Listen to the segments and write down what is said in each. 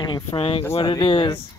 measuring, Frank. That's what not it eight, is.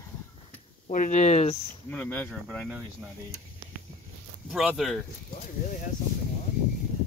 What it is. I'm gonna measure him, but I know he's not eight. Brother, Do I really have something on?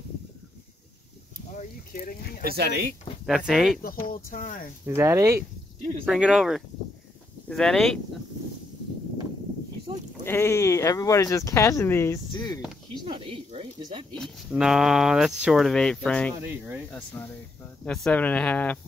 Oh, are you kidding me? is I that eight? That's I had it eight. The whole time. Is that eight? Dude, is Bring that it eight? over. Is that eight? He's like, Hey, everybody's just catching these. dude, he's not eight, right? Is that eight? No, that's short of eight, Frank. That's not eight, right? That's not eight, bud. That's seven and a half.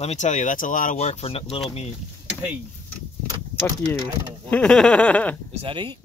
Let me tell you, that's a lot of work for n- little me. Hey, Fuck you. I will work. is that eight?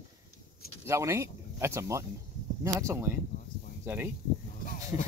Is that one eight? That's a mutton. No, that's a lamb. Is that eight? no,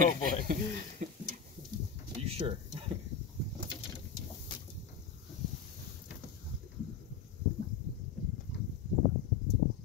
oh, boy. Are you sure?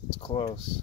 it's close.